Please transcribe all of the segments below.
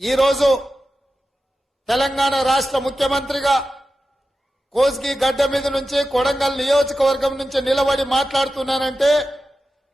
ఈరోజు తెలంగాణ రాష్ట్ర ముఖ్యమంత్రిగా కోస్గి గడ్డ మీద నుంచి కొడంగల్ నియోజకవర్గం నుంచి నిలబడి మాట్లాడుతున్నానంటే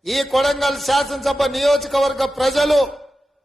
ఈ కొడంగల్ శాసనసభ నియోజకవర్గ ప్రజలు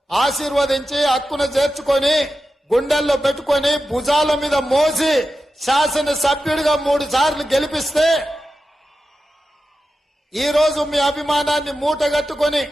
ఆశీర్వదించి హక్కును చేర్చుకొని గుండెల్లో పెట్టుకొని భుజాల మీద మోసి శాసన సభ్యుడిగా మూడు సార్లు గెలిపిస్తే ఈరోజు మీ అభిమానాన్ని మూటగట్టుకొని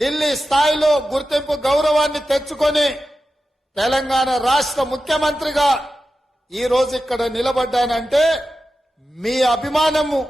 ఢిల్లీ స్థాయిలో గుర్తింపు గౌరవాన్ని తెచ్చుకొని తెలంగాణ రాష్ట్ర ముఖ్యమంత్రిగా ఈ రోజు ఇక్కడ నిలబడ్డానంటే మీ అభిమానము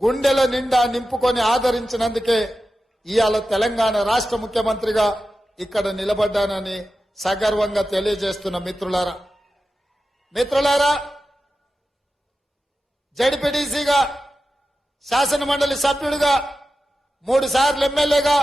గుండెల నిండా నింపుకొని ఆదరించినందుకే ఇవాళ తెలంగాణ రాష్ట్ర ముఖ్యమంత్రిగా ఇక్కడ నిలబడ్డానని సగర్వంగా తెలియజేస్తున్న మిత్రులారా. మిత్రులారా జడ్పీటీసీగా శాసన మండలి సభ్యుడిగా మూడు సార్లు ఎమ్మెల్యేగా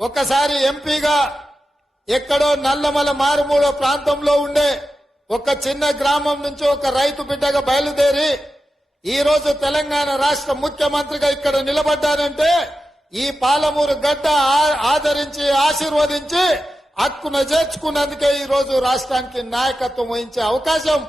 ఒక్కసారి ఎంపీగా ఎక్కడో నల్లమల మారుమూల ప్రాంతంలో ఉండే ఒక చిన్న గ్రామం నుంచి ఒక రైతు బిడ్డగా బయలుదేరి ఈ రోజు తెలంగాణ రాష్ట్ర ముఖ్యమంత్రిగా ఇక్కడ నిలబడ్డానంటే ఈ పాలమూరు గడ్డ ఆ- ఆదరించి ఆశీర్వదించి హక్కున చేర్చుకున్నందుకే ఈ రోజు రాష్ట్రానికి నాయకత్వం వహించే అవకాశం.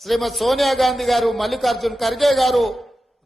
శ్రీమతి సోనియా గాంధీ గారు మల్లికార్జున్ ఖర్గే గారు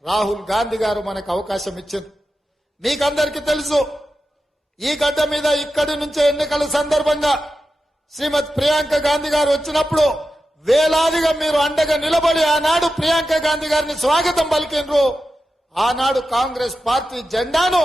రాహుల్ గాంధీ గారు మనకు అవకాశం ఇచ్చింది మీకందరికీ తెలుసు ఈ గడ్డ మీద ఇక్కడి నుంచే ఎన్నికల సందర్భంగా శ్రీమతి ప్రియాంక గాంధీ గారు వచ్చినప్పుడు వేలాదిగా మీరు అండగా నిలబడి ఆనాడు ప్రియాంక గాంధీ గారిని స్వాగతం పలికిండ్రు. ఆనాడు కాంగ్రెస్ పార్టీ జెండాను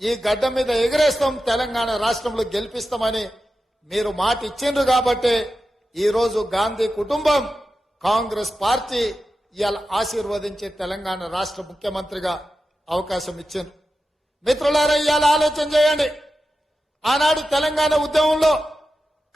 ఈ గడ్డ మీద ఎగరేస్తాం తెలంగాణ రాష్ట్రంలో గెలిపిస్తామని మీరు మాట ఇచ్చిండ్రు కాబట్టి ఈరోజు గాంధీ కుటుంబం కాంగ్రెస్ పార్టీ ఇవాళ ఆశీర్వదించే తెలంగాణ రాష్ట్ర ముఖ్యమంత్రిగా అవకాశం ఇచ్చిండ్రు. మిత్రులారా ఇవాళ ఆలోచన చేయండి. ఆనాడు తెలంగాణ ఉద్యమంలో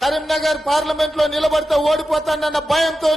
కరీంనగర్ పార్లమెంట్లో నిలబడితే ఓడిపోతానన్న భయంతో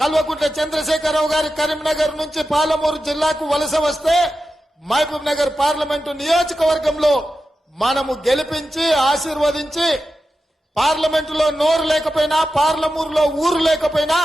కల్వకుంట్ల చంద్రశేఖరరావు గారి కరీంనగర్ నుంచి పాలమూరు జిల్లాకు వలస వస్తే మహబూబ్ నగర్ పార్లమెంటు నియోజకవర్గంలో మనము గెలిపించి ఆశీర్వదించి పార్లమెంటులో నోరు లేకపోయినా పార్లమూరులో ఊరు లేకపోయినా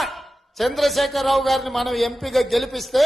చంద్రశేఖరరావు గారిని మనం ఎంపీగా గెలిపిస్తే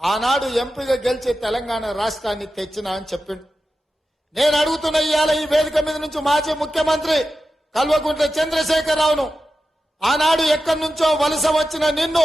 ఆనాడు ఎంపీగా గెలిచి తెలంగాణ రాష్ట్రాన్ని తెచ్చినా అని చెప్పిండు. నేను అడుగుతున్న ఇవాళ ఈ వేదిక మీద నుంచి మాజీ ముఖ్యమంత్రి కల్వకుంట్ల చంద్రశేఖరరావును ఆనాడు ఎక్కడి నుంచో వలస వచ్చిన నిన్ను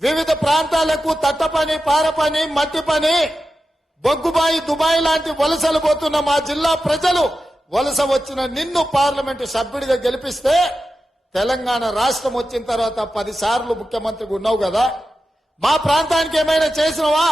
వివిధ ప్రాంతాలకు తట్టపని పారపని మట్టి పని బొగ్గుబాయి దుబాయ్ లాంటి వలసలు పోతున్న మా జిల్లా ప్రజలు వలస వచ్చిన నిన్ను పార్లమెంటు సభ్యుడిగా గెలిపిస్తే తెలంగాణ రాష్ట్రం వచ్చిన తర్వాత పది సార్లు ముఖ్యమంత్రిగా ఉన్నావు కదా. మా ప్రాంతానికి ఏమైనా చేసినవా?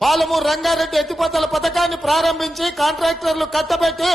పాలమూరు రంగారెడ్డి ఎత్తిపోతల పథకాన్ని ప్రారంభించి కాంట్రాక్టర్లు కట్టబెట్టి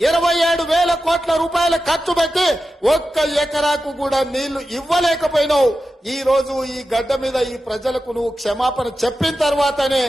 ఇరవై ఏడు వేల కోట్ల రూపాయల ఖర్చు పెట్టి ఒక్క ఎకరాకు కూడా నీళ్ళు ఇవ్వలేకపోయినావు. ఈ రోజు ఈ గడ్డ మీద ఈ ప్రజలకు నువ్వు క్షమాపణ చెప్పిన తర్వాతనే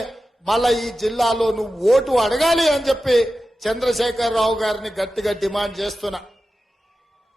మళ్ళా ఈ జిల్లాలో నువ్వు ఓటు అడగాలి అని చెప్పి చంద్రశేఖరరావు గారిని గట్టిగా డిమాండ్ చేస్తున్నా.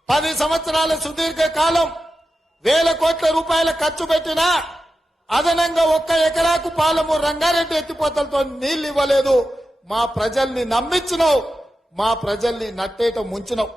పది సంవత్సరాల సుదీర్ఘ కాలం వేల కోట్ల రూపాయల ఖర్చు పెట్టినా అదనంగా ఒక్క ఎకరాకు పాలము రంగారెడ్డి ఎత్తిపోతలతో నీళ్ళు ఇవ్వలేదు మా ప్రజల్ని నమ్మించినవు. మా ప్రజల్ని నట్టేట ముంచినావు.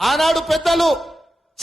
ఆనాడు పెద్దలు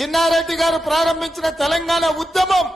చిన్నారెడ్డి గారు ప్రారంభించిన తెలంగాణ ఉద్యమం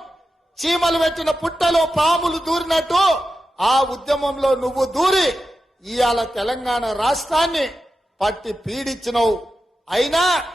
చీమలు పెట్టిన పుట్టలో పాములు దూరినట్టు ఆ ఉద్యమంలో నువ్వు దూరి ఇవాళ తెలంగాణ రాష్ట్రాన్ని పట్టి పీడించినవు. అయినా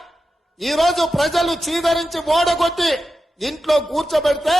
ఈరోజు ప్రజలు చీదరించి ఓడగొట్టి ఇంట్లో కూర్చోబెడితే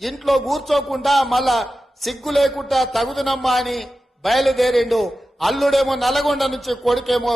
ఇంట్లో కూర్చోకుండా మళ్ళా సిగ్గు లేకుండా తగుదునమ్మా అని బయలుదేరిండు. అల్లుడేమో నల్గొండ నుంచి కొడుకేమో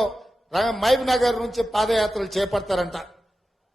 మైబ్ నగర్ నుంచి పాదయాత్రలు చేపడతారంట.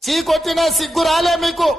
చీకొట్టినా సిగ్గు రాలే మీకు.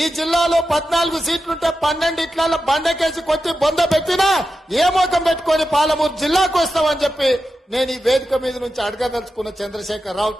ఈ జిల్లాలో పద్నాలుగు సీట్లుంటే పన్నెండు ఇట్ల బండకేసి కొట్టి బొంద పెట్టినా ఏ మోకం పెట్టుకొని పాలమూరు జిల్లాకు వస్తామని చెప్పి నేను ఈ వేదిక మీద నుంచి అడగదలుచుకున్న చంద్రశేఖర్ రావు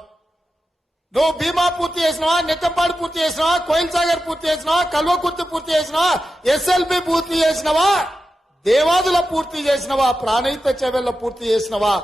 నువ్వు భీమా పూర్తి చేసినావా నెట్టంపాడు పూర్తి చేసినావా కోయిల్ సాగర్ పూర్తి చేసినావా కల్వకుర్తి పూర్తి చేసినావా ఎస్ఎల్బి పూర్తి చేసినావా? దేవాదుల పూర్తి చేసినవా? ప్రాణహిత చెవెళ్ళ పూర్తి చేసినవా?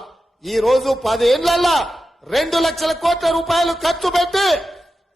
ఈ రోజు పదేళ్ళల్లా రెండు లక్షల కోట్ల రూపాయలు ఖర్చు పెట్టి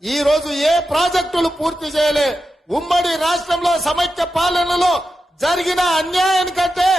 ఈ రోజు ఏ ప్రాజెక్టులు పూర్తి చేయలే? ఉమ్మడి రాష్ట్రంలో సమైక్య పాలనలో జరిగిన అన్యాయానికంటే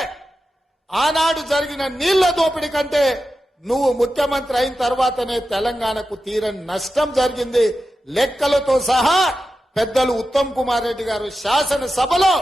ఆనాడు జరిగిన నీళ్ళ దోపిడీ కంటే నువ్వు ముఖ్యమంత్రి అయిన తర్వాతనే తెలంగాణకు తీరని నష్టం జరిగింది. లెక్కలతో సహా పెద్దలు ఉత్తమ్ కుమార్ రెడ్డి గారు శాసనసభలో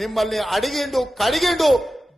మిమ్మల్ని అడిగిండు కడిగిండు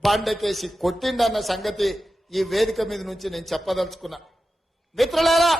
బండకేసి కొట్టిండన్న సంగతి ఈ వేదిక మీద నుంచి నేను చెప్పదలుచుకున్నా. మిత్రులారా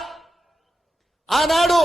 ఆనాడు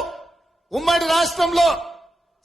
ఉమ్మడి రాష్ట్రంలో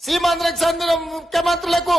సీమాంధ్రకు చెందిన ముఖ్యమంత్రులకు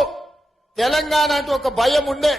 తెలంగాణ అంటే ఒక భయం ఉండే.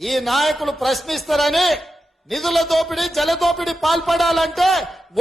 ఈ నాయకులు ప్రశ్నిస్తారని నిధుల దోపిడీ జల దోపిడీ పాల్పడాలంటే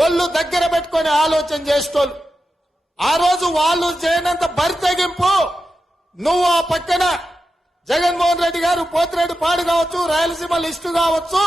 ఒళ్ళు దగ్గర పెట్టుకొని ఆలోచన చేస్తోళ్ళు ఆ రోజు వాళ్ళు చేయనంత బరితెగింపు నువ్వు ఆ పక్కన జగన్మోహన్ రెడ్డి గారు పోతిరెడ్డి పాడు కావచ్చు రాయలసీమ లిస్టు కావచ్చు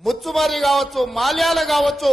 ముచ్చుమరి కావచ్చు మాల్యాల కావచ్చు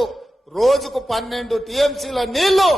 రోజుకు పన్నెండు టీఎంసీల నీళ్ళు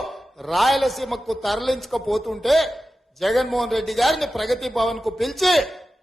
రాయలసీమకు తరలించకపోతుంటే జగన్మోహన్ రెడ్డి గారిని ప్రగతి భవన్కు పిలిచి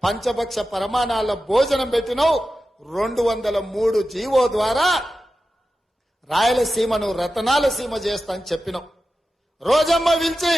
పంచభక్ష ప్రమాణాల భోజనం పెట్టినావు. రెండు వందల మూడు జీవో ద్వారా రాయలసీమను రతనాల సీమ చేస్తా అని రోజమ్మ పిలిచి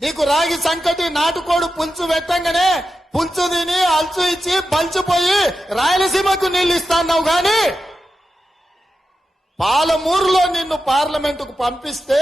నీకు రాగి సంకటి నాటుకోడు పులుసు పెట్టంగానే పులుసు తిని అల్చు ఇచ్చి పల్చిపోయి రాయలసీమకు నీళ్ళు ఇస్తాన్నావు గాని పాలమూరులో నిన్ను పార్లమెంటుకు పంపిస్తే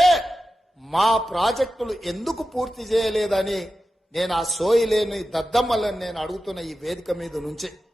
మా ప్రాజెక్టులు ఎందుకు పూర్తి చేయలేదని నేను ఆ సోయి లేని దద్దమ్మలను నేను అడుగుతున్న ఈ వేదిక మీద నుంచి.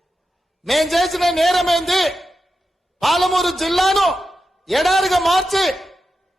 మేం చేసిన నేరమైంది? పాలమూరు జిల్లాను ఎడారిగా మార్చి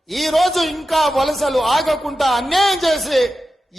ఈ రోజు ఇంకా వలసలు ఆగకుండా అన్యాయం చేసి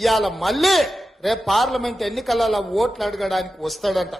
ఇవాళ మళ్ళీ రేపు పార్లమెంట్ ఎన్నికలలో ఓట్లు అడగడానికి వస్తాడంట.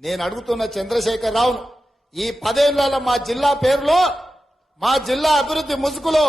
నేను అడుగుతున్న చంద్రశేఖర్ రావును ఈ పదేళ్ళలో మా జిల్లా పేరులో మా జిల్లా అభివృద్ధి ముసుగులో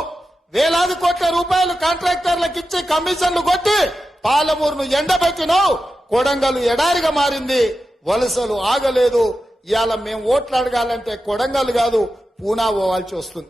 వేలాది కోట్ల రూపాయలు కాంట్రాక్టర్లకు ఇచ్చి కమిషన్లు కొట్టి పాలమూరును ఎండబెట్టినావు కొడంగలు ఎడారిగా మారింది వలసలు ఆగలేదు. ఇవాళ మేము ఓట్లు అడగాలంటే కొడంగల్ కాదు పూనా పోవాల్సి వస్తుంది.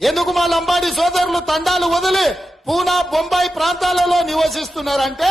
ఎందుకు మా లంబాడి సోదరులు తండాలు వదిలి పూనా బొంబాయి ప్రాంతాలలో నివసిస్తున్నారంటే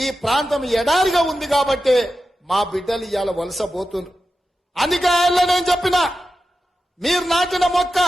ఈ ప్రాంతం ఎడారిగా ఉంది కాబట్టి మా బిడ్డలు ఇవాళ వలస పోతున్నారు అందుకే ఆయన నేను చెప్పిన మీరు నాటిన మొక్క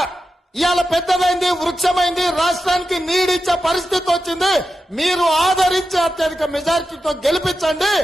ఇవాళ పెద్దదైంది వృక్షమైంది రాష్ట్రానికి నీడిచ్చే పరిస్థితి వచ్చింది. మీరు ఆదరించి అత్యధిక మెజారిటీతో గెలిపించండి.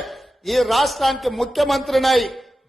ఈ రాష్ట్రానికి ముఖ్యమంత్రినై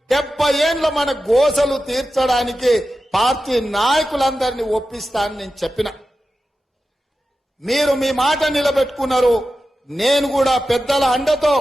డెబ్బై ఏండ్ల మన గోసలు తీర్చడానికి పార్టీ నాయకులందరినీ ఒప్పిస్తానని నేను చెప్పిన. మీరు మీ మాట నిలబెట్టుకున్నారు. నేను కూడా పెద్దల అండతో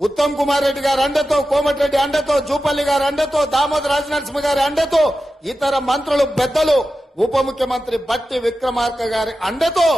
ఉత్తమ్ కుమార్ రెడ్డి గారి అండతో కోమటిరెడ్డి అండతో జూపల్లి గారి అండతో దామోదర రాజనరసింహ గారి అండతో ఇతర మంత్రులు పెద్దలు ఉప ముఖ్యమంత్రి బట్టి విక్రమార్క గారి అండతో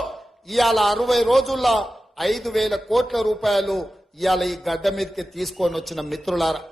ఇవాళ అరవై రోజుల్లో ఐదు వేల కోట్ల రూపాయలు ఇవాళ ఈ గడ్డ మీదకి తీసుకొని వచ్చిన మిత్రులారా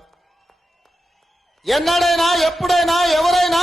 ఎన్నడైనా ఎప్పుడైనా ఎవరైనా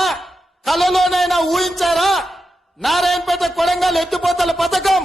కలలోనైనా ఊహించారా? నారాయణపేట కొడంగల్ ఎత్తిపోతల పథకం?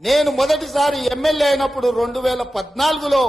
నేను మొదటిసారి ఎమ్మెల్యే అయినప్పుడు రెండు వేల పద్నాలుగులో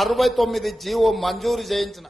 అరవై తొమ్మిది జీవో మంజూరు చేయించిన.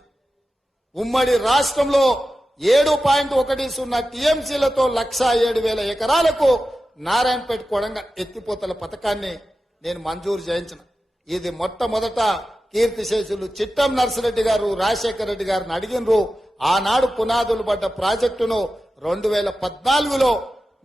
ఉమ్మడి రాష్ట్రంలో ఏడు పాయింట్ ఒకటి సున్నా టీఎంసీలతో లక్ష ఏడు వేల ఎకరాలకు నారాయణపేట కొడంగల్ ఎత్తిపోతల పథకాన్ని నేను మంజూరు చేయించిన. ఇది మొట్టమొదట కీర్తిశేషులు చిట్టం నర్సిరెడ్డి గారు రాజశేఖర రెడ్డి గారిని అడిగినరు. ఆనాడు పునాదులు పడ్డ ప్రాజెక్టును రెండు వేల పద్నాలుగులో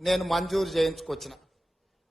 నేను మంజూరు చేయించుకొచ్చిన.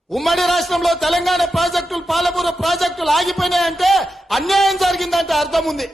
ఉమ్మడి రాష్ట్రంలో తెలంగాణ ప్రాజెక్టులు పాలపూర ప్రాజెక్టులు ఆగిపోయినాయంటే అన్యాయం జరిగిందంటే అర్థం ఉంది.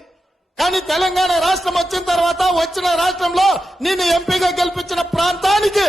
కానీ తెలంగాణ రాష్ట్రం వచ్చిన తర్వాత వచ్చిన రాష్ట్రంలో నేను ఎంపీగా గెలిపించిన ప్రాంతానికి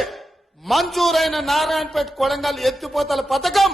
మంజూరైన నారాయణపేట కొడంగల్ ఎత్తిపోతల పథకం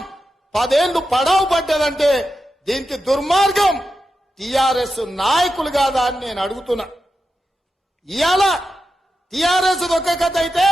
పదేళ్ళు పడవ పడ్డదంటే దీనికి దుర్మార్గం. టిఆర్ఎస్ నాయకులు కాదా అని నేను అడుగుతున్నా. ఇవాళ టిఆర్ఎస్ ఒక కథ అయితే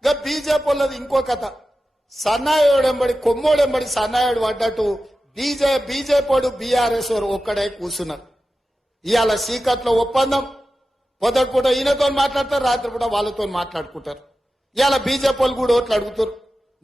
ఇక బీజేపీ వాళ్ళది ఇంకో కథ. సన్నాయోడెంబడి కొమ్మోడెంబడి సన్నాయుడు పడ్డట్టు బీజే బీజేపీడు బీఆర్ఎస్ ఒక్కడే కూర్చున్నారు. ఇవాళ సీకట్లో ఒప్పందం. పొదటిపూట ఈయనతో మాట్లాడతారు రాత్రిపూట వాళ్ళతో మాట్లాడుకుంటారు. ఇవాళ బీజేపీ వాళ్ళు కూడా ఓట్లు అడుగుతారు.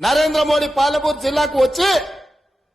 నరేంద్ర మోడీ పాలపూర్ జిల్లాకు వచ్చి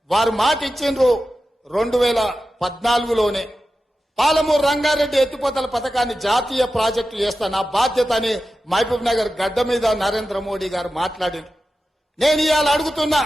వారు మాట ఇచ్చిండ్రు రెండు వేల పద్నాలుగులోనే పాలమూరు రంగారెడ్డి ఎత్తిపోతల పథకాన్ని జాతీయ ప్రాజెక్టు చేస్తా నా బాధ్యత అని మహబూబ్ నగర్ గడ్డ మీద నరేంద్ర మోడీ గారు మాట్లాడారు నేను ఇవాళ అడుగుతున్నా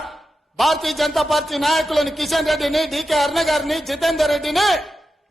భారతీయ జనతా పార్టీ నాయకులను కిషన్ రెడ్డిని డికే అరుణ గారిని జితేందర్ రెడ్డిని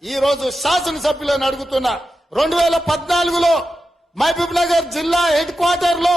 ఈ రోజు శాసనసభ్యులను అడుగుతున్నా. రెండు వేల పద్నాలుగులో మహబూబ్ నగర్ జిల్లా హెడ్ క్వార్టర్లో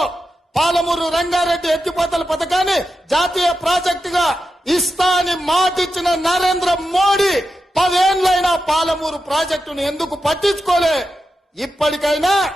పాలమూరు రంగారెడ్డి ఎత్తిపోతల పథకాన్ని జాతీయ ప్రాజెక్టుగా ఇస్తా అని మాటిచ్చిన నరేంద్ర మోడీ పదేళ్ళైనా పాలమూరు ప్రాజెక్టును ఎందుకు పట్టించుకోలే? ఇప్పటికైనా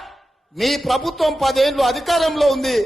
మీ ప్రభుత్వం పదేళ్ళు అధికారంలో ఉంది.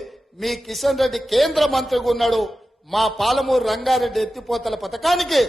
మీ కిషన్ రెడ్డి కేంద్ర మంత్రిగా ఉన్నాడు. మా పాలమూరు రంగారెడ్డి ఎత్తిపోతల పథకానికి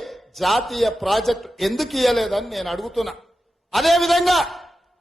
జాతీయ ప్రాజెక్టు ఎందుకు ఇయ్యలేదని నేను అడుగుతున్నా. అదేవిధంగా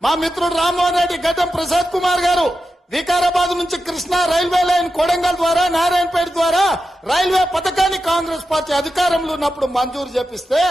మా మిత్రుడు రామ్మోహన్ రెడ్డి గడ్డం ప్రసాద్ కుమార్ గారు వికారాబాద్ నుంచి కృష్ణా రైల్వే లైన్ కొడంగల్ ద్వారా నారాయణపేట ద్వారా రైల్వే పథకాన్ని కాంగ్రెస్ పార్టీ అధికారంలో ఉన్నప్పుడు మంజూరు చేపిస్తే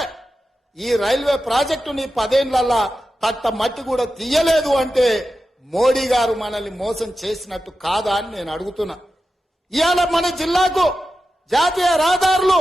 ఈ రైల్వే ప్రాజెక్టుని పదేళ్ళలో తట్ట మట్టి కూడా తీయలేదు అంటే మోడీ గారు మనల్ని మోసం చేసినట్టు కాదా అని నేను అడుగుతున్నా. ఇవాళ మన జిల్లాకు జాతీయ రహదారులు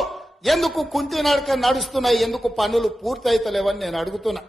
ఎందుకు కుంటి నడక నడుస్తున్నాయి ఎందుకు పనులు పూర్తయితలేవని నేను అడుగుతున్నా.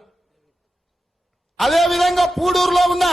అదేవిధంగా పూడూరులో ఉన్న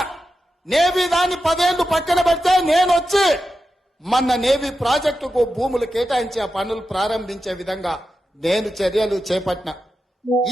నేవీ దాన్ని పదేళ్ళు పక్కన పెడితే నేను వచ్చి మొన్న నేవీ ప్రాజెక్టుకు భూములు కేటాయించి ఆ పనులు ప్రారంభించే విధంగా నేను చర్యలు చేపట్టిన.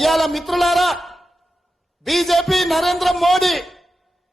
ఇవాళ మిత్రులారా బీజేపీ నరేంద్ర మోడీ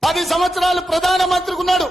పది సంవత్సరాలు ప్రధానమంత్రికి ఉన్నాడు.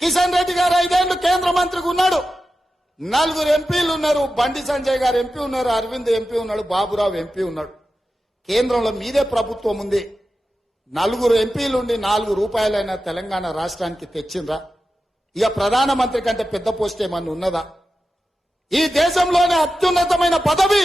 కిషన్ రెడ్డి గారు ఐదేళ్ళు కేంద్ర మంత్రికి ఉన్నాడు. నలుగురు ఎంపీలు ఉన్నారు. బండి సంజయ్ గారు ఎంపీ ఉన్నారు. అరవింద్ ఎంపీ ఉన్నాడు. బాబురావు ఎంపీ ఉన్నాడు. కేంద్రంలో మీదే ప్రభుత్వం ఉంది. నలుగురు ఎంపీలు ఉండి నాలుగు రూపాయలైన తెలంగాణ రాష్ట్రానికి తెచ్చిండ్రా. ఇక ప్రధానమంత్రి కంటే పెద్ద పోస్ట్ ఏమన్నా ఉన్నదా? ఈ దేశంలోనే అత్యున్నతమైన పదవి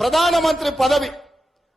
ప్రధానమంత్రి పదవి.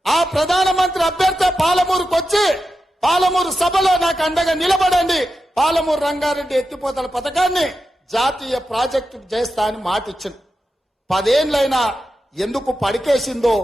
ఆ ప్రధానమంత్రి అభ్యర్థి పాలమూరుకు వచ్చి పాలమూరు సభలో నాకు అండగా నిలబడండి. పాలమూరు రంగారెడ్డి ఎత్తిపోతల పథకాన్ని జాతీయ ప్రాజెక్టు చేస్తా అని మాట ఇచ్చింది పదేండ్లైనా ఎందుకు పడికేసిందో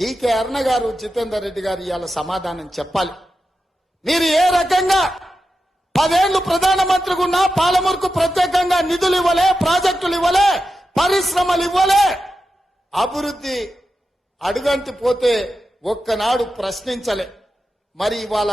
డికే అరుణ గారు జితేందర్ రెడ్డి గారు ఇవాళ సమాధానం చెప్పాలి. మీరు ఏ రకంగా పదేళ్ళు ప్రధానమంత్రిగా ఉన్నా పాలమూరుకు ప్రత్యేకంగా నిధులు ఇవ్వలే ప్రాజెక్టులు ఇవ్వలే పరిశ్రమలు ఇవ్వలే. అభివృద్ధి అడుగంటి పోతే ఒక్కనాడు ప్రశ్నించలే. మరి ఇవాళ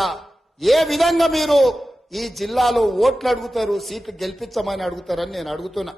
ఏ విధంగా మీరు ఈ జిల్లాలో ఓట్లు అడుగుతారు సీట్లు గెలిపించమని అడుగుతారని నేను అడుగుతున్నా.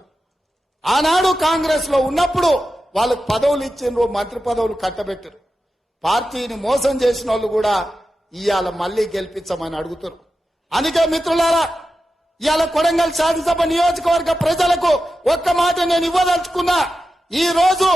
ఆనాడు కాంగ్రెస్లో ఉన్నప్పుడు వాళ్ళకు పదవులు ఇచ్చిండ్రు మంత్రి పదవులు కట్టబెట్టారు పార్టీని మోసం చేసిన వాళ్ళు కూడా ఇవాళ మళ్ళీ గెలిపించమని అడుగుతారు అందుకే మిత్రులారా ఇవాళ కొడంగల్ శాసనసభ నియోజకవర్గ ప్రజలకు ఒక్క మాట నేను ఇవ్వదలుచుకున్నా. ఈ రోజు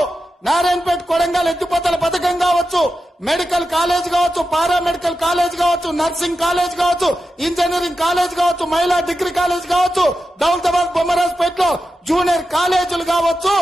నారాయణపేట కొడంగల్ ఎత్తిపోతల పథకం కావచ్చు మెడికల్ కాలేజ్ కావచ్చు పారా మెడికల్ కాలేజ్ కావచ్చు నర్సింగ్ కాలేజ్ కావచ్చు ఇంజనీరింగ్ కాలేజ్ కావచ్చు మహిళా డిగ్రీ కాలేజ్ కావచ్చు దౌలతాబాద్ బొమ్మరాజ్పేటలో జూనియర్ కాలేజీలు కావచ్చు.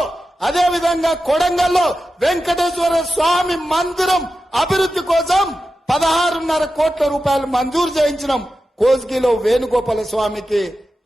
అదే విధంగా కొడంగల్లో వెంకటేశ్వర స్వామి మందిరం అభివృద్ధి కోసం పదహారున్నర కోట్ల రూపాయలు మంజూరు చేయించినాం. కోజ్గిలో వేణుగోపాల స్వామికి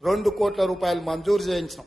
రెండు కోట్ల రూపాయలు మంజూరు చేయించినాం.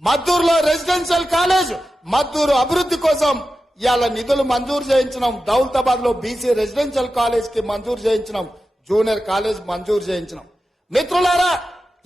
మద్దూరులో రెసిడెన్షియల్ కాలేజ్ మద్దూరు అభివృద్ధి కోసం ఇవాళ నిధులు మంజూరు చేయించినాం. దౌలతాబాద్లో బీసీ రెసిడెన్షియల్ కాలేజ్కి మంజూరు చేయించినాం. జూనియర్ కాలేజ్ మంజూరు చేయించినాం. మిత్రులారా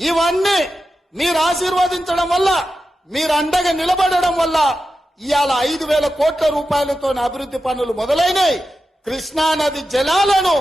ఇవన్నీ మీరు ఆశీర్వదించడం వల్ల మీరు అండగా నిలబడడం వల్ల ఇవాళ ఐదు వేల కోట్ల రూపాయలతో అభివృద్ధి పనులు మొదలైనవి కృష్ణా నది జలాలను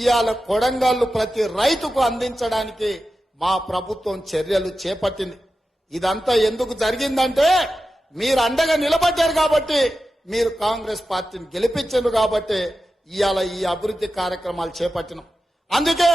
ఇవాళ కొడంగల్లు ప్రతి రైతుకు అందించడానికి మా ప్రభుత్వం చర్యలు చేపట్టింది. ఇదంతా ఎందుకు జరిగిందంటే మీరు అండగా నిలబడ్డారు కాబట్టి మీరు కాంగ్రెస్ పార్టీని గెలిపించారు కాబట్టి ఇవాళ ఈ అభివృద్ధి కార్యక్రమాలు చేపట్టినాం. అందుకే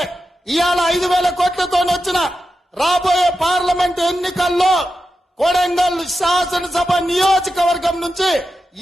ఇవాళ ఐదు వేల కోట్లతో వచ్చిన రాబోయే పార్లమెంట్ ఎన్నికల్లో కొడంగల్ శాసనసభ నియోజకవర్గం నుంచి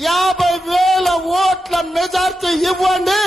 యాభై వేల ఓట్ల మెజార్టీ ఇవ్వండి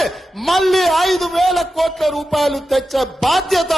మళ్ళీ ఐదు వేల కోట్ల రూపాయలు తెచ్చే బాధ్యత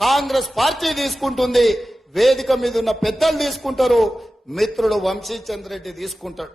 కాంగ్రెస్ పార్టీ తీసుకుంటుంది. వేదిక మీద ఉన్న పెద్దలు తీసుకుంటారు మిత్రుడు వంశీచంద్ర రెడ్డి తీసుకుంటాడు.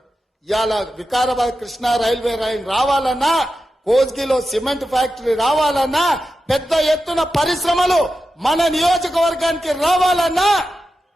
ఇవాళ వికారాబాద్ కృష్ణా రైల్వే లైన్ రావాలన్నా కోజ్గిలో సిమెంట్ ఫ్యాక్టరీ రావాలన్నా పెద్ద ఎత్తున పరిశ్రమలు మన నియోజకవర్గానికి రావాలన్నా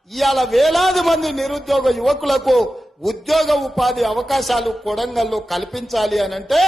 ఇవాళ వేలాది మంది నిరుద్యోగ యువకులకు ఉద్యోగ ఉపాధి అవకాశాలు కొడంగల్లో కల్పించాలి అని అంటే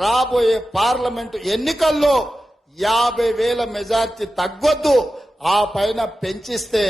రాబోయే పార్లమెంటు ఎన్నికల్లో యాభై వేల మెజార్టీ తగ్గొద్దు. ఆ పైన పెంచిస్తే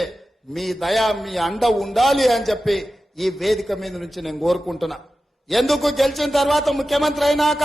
మీ దయ మీ అండ ఉండాలి అని చెప్పి ఈ వేదిక మీద నుంచి నేను కోరుకుంటున్నా. ఎందుకు గెలిచిన తర్వాత ముఖ్యమంత్రి అయినాక?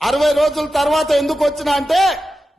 అరవై రోజుల తర్వాత ఎందుకు వచ్చినా అంటే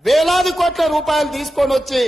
వేలాది కోట్ల రూపాయలు తీసుకొని వచ్చి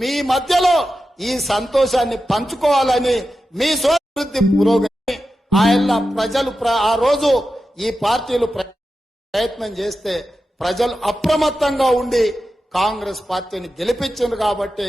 మీ మధ్యలో ఈ సంతోషాన్ని పంచుకోవాలని మీ అభివృద్ధి పురోగతి. ఆయన ప్రజలు ప్ర- ఆ రోజు ఈ పార్టీలు ప్ర- ప్రయత్నం చేస్తే ప్రజలు అప్రమత్తంగా ఉండి కాంగ్రెస్ పార్టీని గెలిపించింది కాబట్టి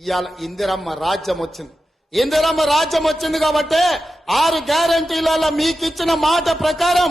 ఇవాళ ఇందిరమ్మ రాజ్యం వచ్చింది. ఇందిరమ్మ రాజ్యం వచ్చింది కాబట్టి ఆరు గ్యారంటీలలో మీకు ఇచ్చిన మాట ప్రకారం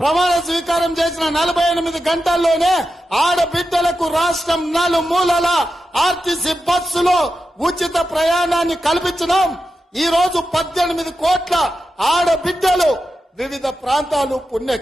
ప్రమాణ స్వీకారం చేసిన నలభై ఎనిమిది గంటల్లోనే ఆడబిడ్డలకు రాష్ట్రం నలుమూలల ఆర్టీసీ బస్సులో ఉచిత ప్రయాణాన్ని కల్పించడం ఈ రోజు పద్దెనిమిది కోట్ల ఆడబిడ్డలు వివిధ ప్రాంతాలు పుణ్య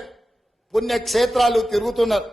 పుణ్యక్షేత్రాలు తిరుగుతున్నారు.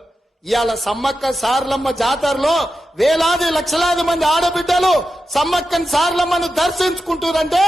ఇవాళ సమ్మక్క సార్లమ్మ జాతరలో వేలాది లక్షలాది మంది ఆడబిడ్డలు సమ్మక్కని సార్లమ్మను దర్శించుకుంటారంటే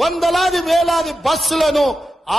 వందలాది వేలాది బస్సులను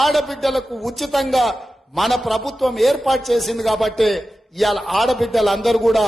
ఆడబిడ్డలకు ఉచితంగా మన ప్రభుత్వం ఏర్పాటు చేసింది కాబట్టి ఇవాళ ఆడబిడ్డలందరూ కూడా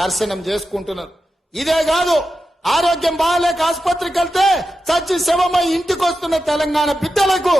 దర్శనం చేసుకుంటున్నారు. ఇదే కాదు ఆరోగ్యం బాగాలేక ఆసుపత్రికి వెళ్తే చచ్చి శవమై ఇంటికి వస్తున్న తెలంగాణ బిడ్డలకు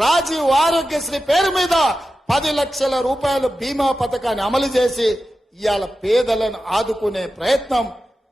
రాజీవ్ ఆరోగ్యశ్రీ పేరు మీద పది లక్షల రూపాయలు బీమా పథకాన్ని అమలు చేసి ఇవాళ పేదలను ఆదుకునే ప్రయత్నం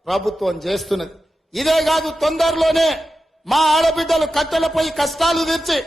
ప్రభుత్వం చేస్తున్నది. ఇదే కాదు తొందరలోనే మా ఆడబిడ్డలు కట్టెలపై కష్టాలు తీర్చి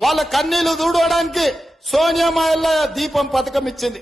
వాళ్ళ కన్నీళ్ళు దూడవడానికి సోనియామాయల్ల దీపం పథకం ఇచ్చింది.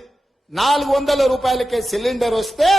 నాలుగు వందల రూపాయలకే సిలిండర్ వస్తే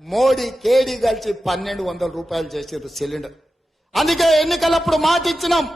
మోడీ కేడీ కలిసి పన్నెండు వందల రూపాయలు చేసారు సిలిండర్. అందుకే ఎన్నికలప్పుడు మాట ఇచ్చినాం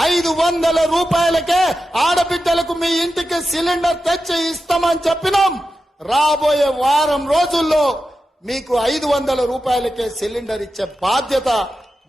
ఐదు వందల రూపాయలకే ఆడబిడ్డలకు మీ ఇంటికి సిలిండర్ తెచ్చి ఇస్తామని చెప్పినాం. రాబోయే వారం రోజుల్లో మీకు ఐదు వందల రూపాయలకే సిలిండర్ ఇచ్చే బాధ్యత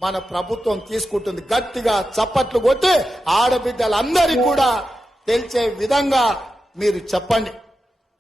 మన ప్రభుత్వం తీసుకుంటుంది. గట్టిగా చప్పట్లు కొట్టి ఆడబిడ్డలందరికీ కూడా తెలిసే విధంగా మీరు చెప్పండి.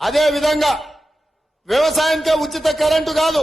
అదే విధంగా వ్యవసాయానికే ఉచిత కరెంటు కాదు.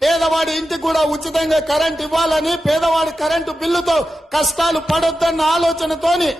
పేదవాడి ఇంటికి కూడా ఉచితంగా కరెంట్ ఇవ్వాలని పేదవాడి కరెంటు బిల్లుతో కష్టాలు పడొద్దన్న ఆలోచనతోని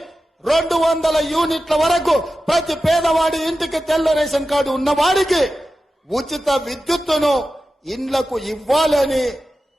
రెండు వందల యూనిట్ల వరకు ప్రతి పేదవాడి ఇంటికి తెల్ల రేషన్ కార్డు ఉన్నవాడికి ఉచిత విద్యుత్తును ఇండ్లకు ఇవ్వాలని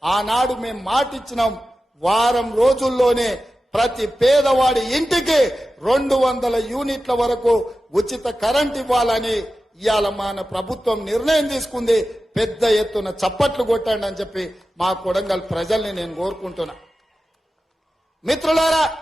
ఆనాడు మేము మాటిచ్చినాం. వారం రోజుల్లోనే ప్రతి పేదవాడి ఇంటికి రెండు వందల యూనిట్ల వరకు ఉచిత కరెంట్ ఇవ్వాలని ఇవాళ మన ప్రభుత్వం నిర్ణయం తీసుకుంది పెద్ద ఎత్తున చప్పట్లు కొట్టండి అని చెప్పి మా కొడంగల్ ప్రజల్ని నేను కోరుకుంటున్నా. మిత్రులారా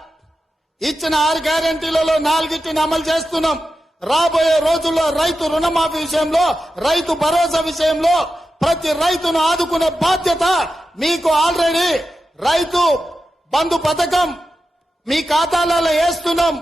ఇచ్చిన ఆరు గ్యారంటీలలో నాలుగిటిని అమలు చేస్తున్నాం. రాబోయే రోజుల్లో రైతు రుణమాఫీ విషయంలో రైతు భరోసా విషయంలో ప్రతి రైతును ఆదుకునే బాధ్యత మీకు ఆల్రెడీ. రైతు బంధు పథకం మీ ఖాతాలలో వేస్తున్నాం.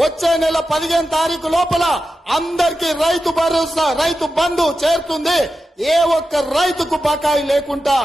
వచ్చే నెల పదిహేను తారీఖు లోపల అందరికీ రైతు భరోసా రైతు బంధు చేరుతుంది. ఏ ఒక్క రైతుకు బకాయి లేకుండా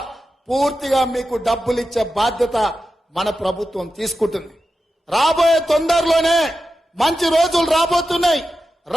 పూర్తిగా మీకు డబ్బులు ఇచ్చే బాధ్యత మన ప్రభుత్వం తీసుకుంటుంది. రాబోయే తొందరలోనే మంచి రోజులు రాబోతున్నాయి.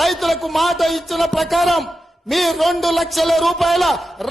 రైతులకు మాట ఇచ్చిన ప్రకారం మీ రెండు లక్షల రూపాయల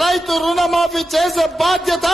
రైతు రుణమాఫీ చేసే బాధ్యత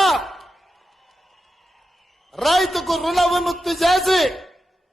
రైతుకు రుణ విముక్తి చేసి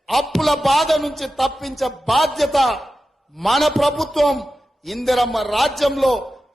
అప్పుల బాధ నుంచి తప్పించే బాధ్యత మన ప్రభుత్వం ఇందిరమ్మ రాజ్యంలో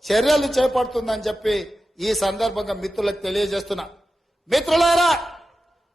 చర్యలు చేపడుతుందని చెప్పి ఈ సందర్భంగా మిత్రులకు తెలియజేస్తున్నా. మిత్రులారా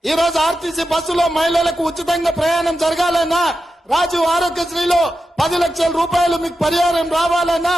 ఈరోజు ఆర్టీసీ బస్సులో మహిళలకు ఉచితంగా ప్రయాణం జరగాలన్నా రాజు ఆరోగ్యశ్రీలో పది లక్షల రూపాయలు మీకు పరిహారం రావాలన్నా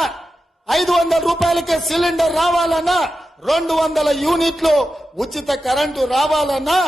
ఐదు వందల రూపాయలకే సిలిండర్ రావాలన్నా రెండు వందల యూనిట్లు ఉచిత కరెంటు రావాలన్నా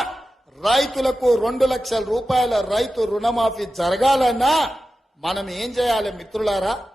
రైతులకు రెండు లక్షల రూపాయల రైతు రుణమాఫీ జరగాలన్నా మనం ఏం చేయాలి మిత్రులారా?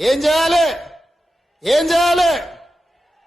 ఏం చేయాలి? ఏం చేయాలి?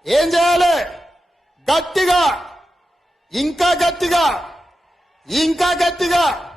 ఏం చేయాలి? గట్టిగా ఇంకా గట్టిగా ఇంకా గట్టిగా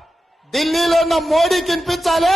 ఢిల్లీలో ఉన్న మోడీకి వినిపించాలి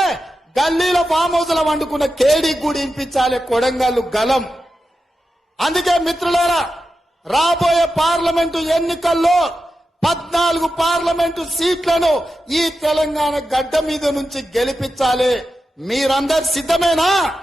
గల్లీలో ఫామ్ హౌస్లో వండుకున్న కేడీ కూడా వినిపించాలి కొడంగల్లు గలం. అందుకే మిత్రులారా రాబోయే పార్లమెంటు ఎన్నికల్లో పద్నాలుగు పార్లమెంటు సీట్లను ఈ తెలంగాణ గడ్డ మీద నుంచి గెలిపించాలి. మీరందరు సిద్ధమేనా?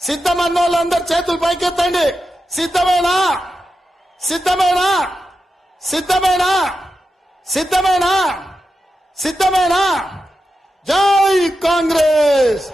సిద్ధమన్న వాళ్ళందరు చేతులు పైకెత్తండి. సిద్ధమేనా? సిద్ధమేనా? సిద్ధమేనా? సిద్ధమేనా? సిద్ధమేనా? జై కాంగ్రెస్!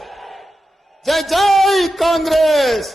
జై జై కాంగ్రెస్!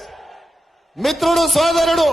మిత్రుడు సోదరుడు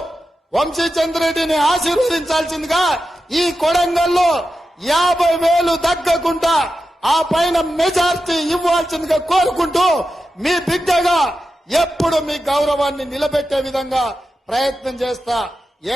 వంశీచంద్రెడ్డిని ఆశీర్వదించాల్సిందిగా ఈ కొడంగల్లో యాభై వేలు దగ్గకుండా ఆ పైన మెజార్టీ ఇవ్వాల్సిందిగా కోరుకుంటూ మీ బిడ్డగా ఎప్పుడు మీ గౌరవాన్ని నిలబెట్టే విధంగా ప్రయత్నం చేస్తా.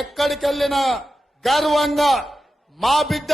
ఎక్కడికెళ్ళినా గర్వంగా మా బిడ్డ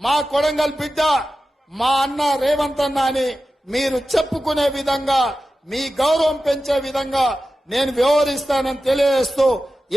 మా కొడంగల్ బిడ్డ మా అన్న రేవంత్ అన్న అని మీరు చెప్పుకునే విధంగా మీ గౌరవం పెంచే విధంగా నేను వ్యవహరిస్తానని తెలియజేస్తూ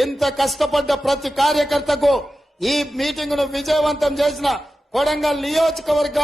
ఇంత కష్టపడ్డ ప్రతి కార్యకర్తకు ఈ మీటింగ్ను విజయవంతం చేసిన కొడంగల్ నియోజకవర్గ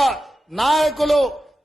నాయకులు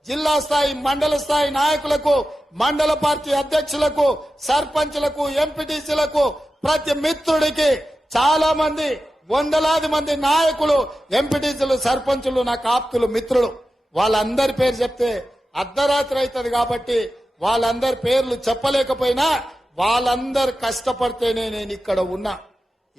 జిల్లా స్థాయి మండల స్థాయి నాయకులకు మండల పార్టీ అధ్యక్షులకు సర్పంచ్లకు ఎంపీటీసీలకు ప్రతి మిత్రుడికి చాలా మంది వందలాది మంది నాయకులు ఎంపీటీసీలు సర్పంచులు నాకు ఆప్తులు మిత్రులు. వాళ్ళందరి పేరు చెప్తే అర్ధరాత్రి అవుతుంది కాబట్టి వాళ్ళందరి పేర్లు చెప్పలేకపోయినా వాళ్ళందరు కష్టపడితేనే నేను ఇక్కడ ఉన్నా.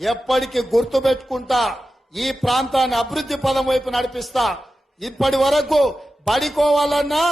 ఎప్పటికీ గుర్తు పెట్టుకుంటా ఈ ప్రాంతాన్ని అభివృద్ధి పదం వైపు నడిపిస్తా. ఇప్పటి వరకు బడికోవాలన్నా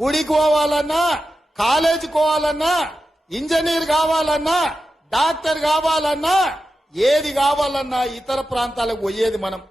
గుడికి పోవాలన్నా కాలేజీ పోవాలన్నా ఇంజనీర్ కావాలన్నా డాక్టర్ కావాలన్నా ఏది కావాలన్నా ఇతర ప్రాంతాలకు పోయేది మనం.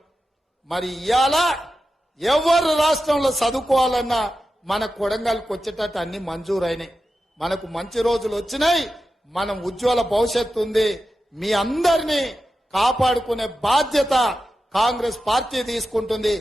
మరి ఇవాళ ఎవరు రాష్ట్రంలో చదువుకోవాలన్నా మన కొడంగల్కి వచ్చేటట్టు అన్ని మంజూరైనాయి. మనకు మంచి రోజులు వచ్చినాయి మనం ఉజ్వల భవిష్యత్తు ఉంది. మీ అందరినీ కాపాడుకునే బాధ్యత కాంగ్రెస్ పార్టీ తీసుకుంటుంది.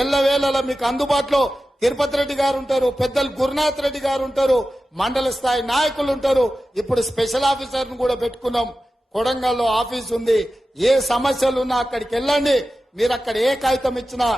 ఎల్లవేళలా మీకు అందుబాటులో తిరుపతి రెడ్డి గారు ఉంటారు పెద్దలు గురునాథ్ రెడ్డి గారు ఉంటారు మండల స్థాయి నాయకులు ఉంటారు. ఇప్పుడు స్పెషల్ ఆఫీసర్ కూడా పెట్టుకున్నాం. కొడంగల్లో ఆఫీస్ ఉంది. ఏ సమస్యలు ఉన్నా అక్కడికి వెళ్ళండి. మీరు అక్కడ ఏ కాగితం ఇచ్చినా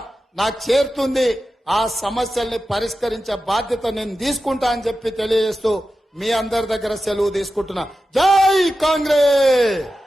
నాకు చేరుతుంది. ఆ సమస్యల్ని పరిష్కరించే బాధ్యత నేను తీసుకుంటా అని చెప్పి తెలియజేస్తూ మీ అందరి దగ్గర సెలవు తీసుకుంటున్నా. జై కాంగ్రెస్!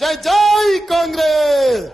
జై జై కాంగ్రెస్